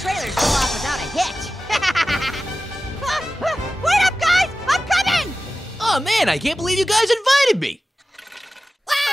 trailers go off without a hitch. Wait up, guys! I'm coming! Oh man, I can't believe you guys invited me.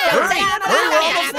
Hurry, hurry, we're almost.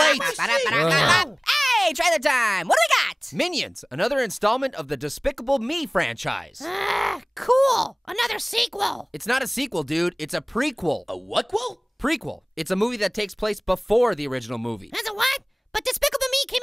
Hey, trailer time! What do we got? Minions, another installment of the Despicable Me franchise. Ah, cool! Another sequel! It's not a sequel, dude. It's a prequel. A what quel? Prequel. It's a movie that takes place before the original movie. That's a what? But Despicable Me came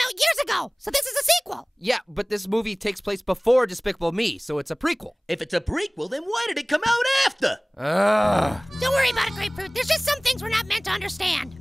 out so this is a sequel! Yeah, but this movie takes place before Despicable Me, so it's a prequel. If it's a prequel, then why did it come out after? Ugh. Don't worry about it, Grapefruit. There's just some things we're not meant to understand.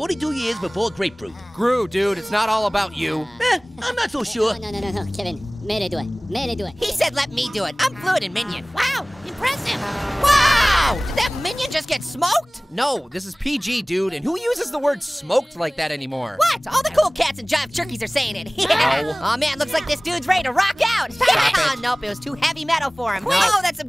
42 years before Grapefruit. Gru, dude, it's not all about you. Eh, I'm not so sure. No, no, no, no, Kevin. May I do it? May I do it? He said let me do it. I'm fluid in Minion. Wow, impressive. Wow! Did that Minion just get smoked? No, this is PG, dude, and who uses the word smoked like that anymore? What? All the cool cats and jive turkeys are saying it. No. Oh man, looks like this dude's ready to rock out. Stop it. nope, it was too heavy metal for him. Oh, that's some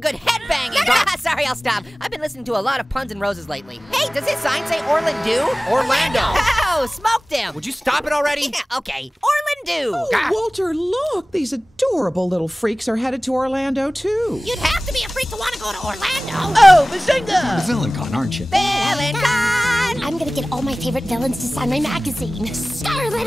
good headbanging. Sorry, I'll stop. I've been listening to a lot of puns and roses lately. Hey, does this sign say Orlando? Orlando. Oh, smoked him. Would you stop it already? Yeah, okay, Orlando. Ah. Walter, look! These adorable little freaks are headed to Orlando, too. You'd have to be a freak to want to go to Orlando. Oh, Bazinga! Villain aren't you? Valentine. I'm gonna get all my favorite villains to sign my magazine. Scarlet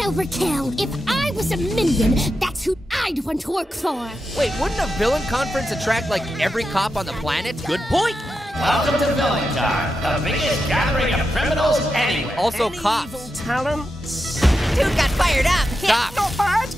Overkill! If I was a minion, that's who I'd want to work for. Wait, wouldn't a villain conference attract like every cop on the planet? Good point. Welcome to Villain Con, the biggest gathering of criminals anywhere. Also cops. Evil talents? Dude got fired up. Stop.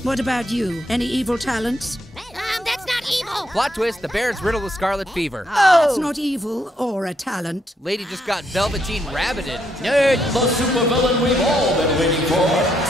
What about you? Any evil talents? Um, that's not evil. Plot twist, the bear's riddled with scarlet fever. Oh, That's not evil or a talent. Lady just got Velveteen rabbited. Nerd. The supervillain we've all been waiting for,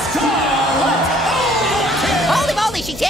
Scarlet Holy moly, she's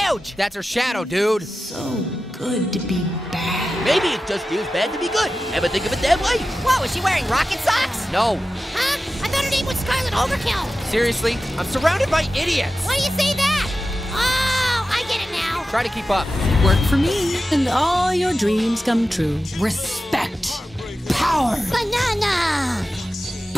huge. That's her shadow, dude. So good to be bad. Maybe it just feels bad to be good. Ever think of it that way? Whoa, is she wearing rocket socks? No. Huh? I thought her name was Scarlet Overkill. Seriously, I'm surrounded by idiots. Why do you say that? Oh, I get it now. Try to keep up. Work for me, and all your dreams come true. Respect. Power. Banana!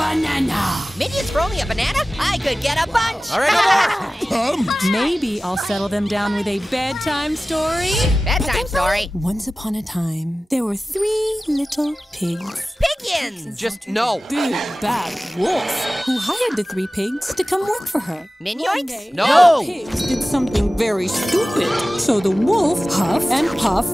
Banana. Minions for only a banana? I could get a bunch. All right, no more. Maybe I'll settle them down with a bedtime story. Bedtime story. Once upon a time, there were three little pigs. Pigeons. Just no. Big bad wolf who hired the three pigs to come work for her. Minions? No. The pigs did something very stupid. So the wolf huffed and puffed,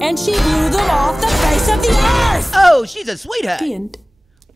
and she blew them off the face of the earth. Oh, she's a sweetheart. The end.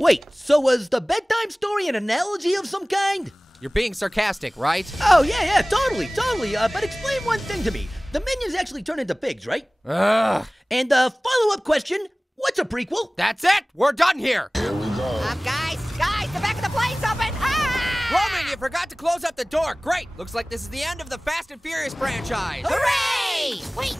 Wait, so was the bedtime story an analogy of some kind? You're being sarcastic, right? Oh, yeah, yeah, totally, totally. Uh, but explain one thing to me. The minions actually turn into pigs, right? Ugh. And uh, follow up question what's a prequel? That's it. We're done here. Here we go. Up, guys. Guys, the back of the plane's open. Ah! Roman, you forgot to close up the door. Great. Looks like this is the end of the Fast and Furious franchise. Hooray! Wait,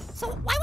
so why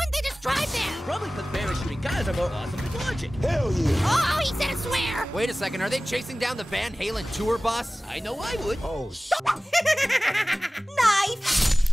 parachuting cars are more awesome than launching. Oh, oh, he said a swear. Wait a second. Are they chasing down the Van Halen tour bus? I know I would. Oh, Knife.